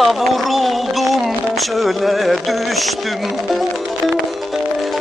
Savruldum çöle düştüm.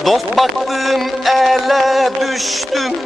Dost baktım ele düştüm.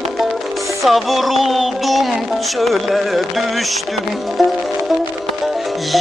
Savruldum çöle düştüm.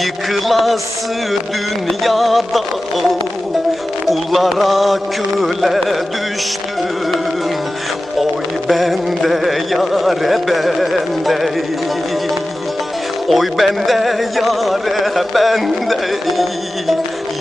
Yıkılası dünyada Kullara köle düştüm. Oy bende yare bende Oy bende yare bende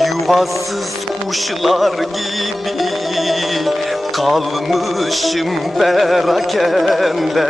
Yuvasız kuşlar gibi Kalmışım berakende.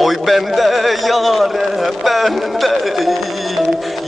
Oy bende yare bende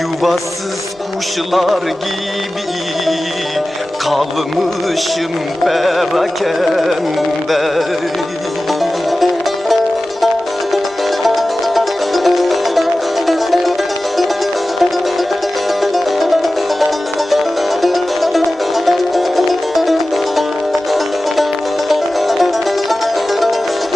Yuvasız kuşlar gibi Kalmışım berakende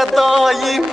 ne daim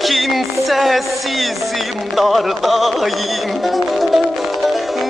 Kimsesizim dardayım.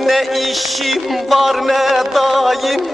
Ne işim var ne daim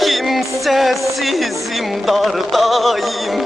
Kimsesizim dardayım.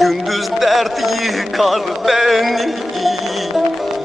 Gündüz dert yıkar beni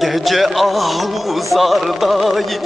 Gece ahuzardayım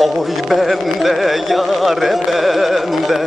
Oy bende yare bende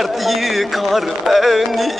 dert yıkar beni.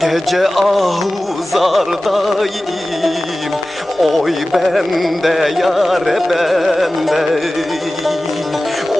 Gece ahuzardayım. Oy bende yare bende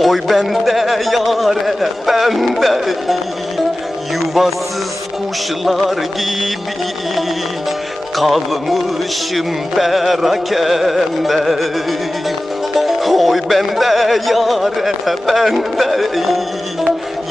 Oy bende yare bende Yuvasız kuşlar gibi Kalmışım perakende Oy bende yare bende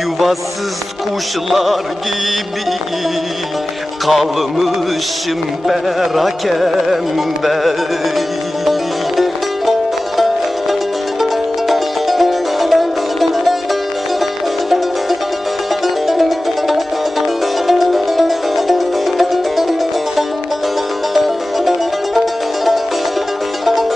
Yuvasız kuşlar gibi Kalmışım perakende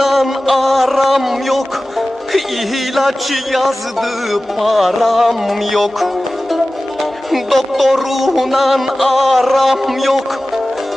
Doktorundan aram yok. İlaç yazdı param yok. Doktorundan aram yok.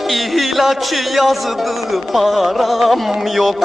İlaç yazdı param yok.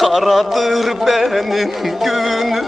Karadır benim günüm.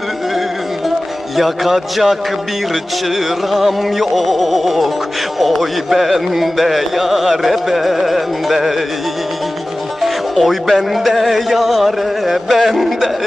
Yakacak bir çıram yok. Oy bende yare bende Oy bende yare bende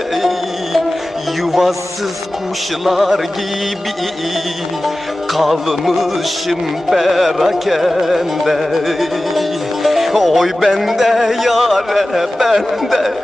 Yuvasız kuşlar gibi Kalmışım perakende. Oy bende yare bende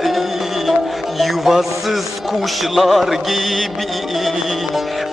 Yuvasız kuşlar gibi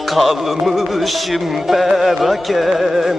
Kalmışım perakende